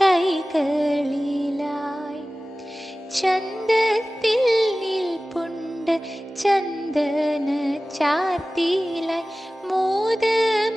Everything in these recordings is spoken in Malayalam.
കൈകളിലായി. ചന്ദത്തിൽ നിൽപ്പുണ്ട് ചന്ദന ചാർത്തിയിലായി മൂടിയുന്നു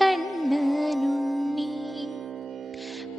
കണ്ണനുണ്ണി.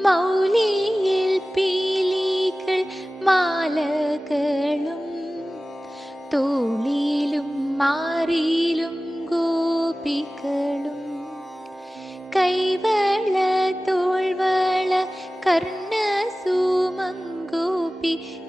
മൗലിയിൽ പീലികൾ മാലകളും തൂളിലും മാറിയിലും ഗോപികൾ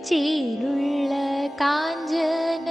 കർണസൂമങ്കോപി ചേലുള്ള കാഞ്ചന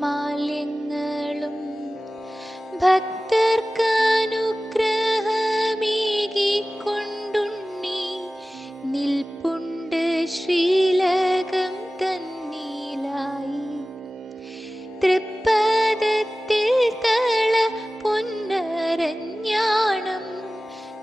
മാലിന്യങ്ങളും ഭക്തർക്കനുഗ്രഹമേകിക്കൊണ്ടുണ്ണി നിൽപ്പുണ്ട് ശ്രീലകം തന്നീലായി. തൃപ്പദത്തിൽ തള പുന്നരഞ്ഞാണം.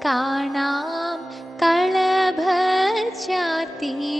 കാണാം കളഭ ചാർത്തിയിലായി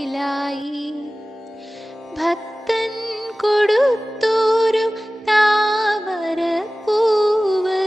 ഭക്തൻ കൊടുത്തോരു താമര പൂവ്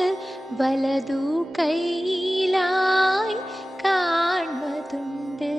വലതു കൈയിലായി കാണുന്നുണ്ട്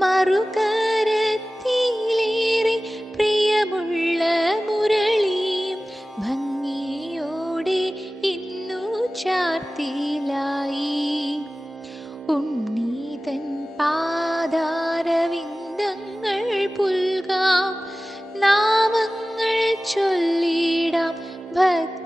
മറുകരത്തിലേറെ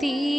ती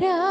사랑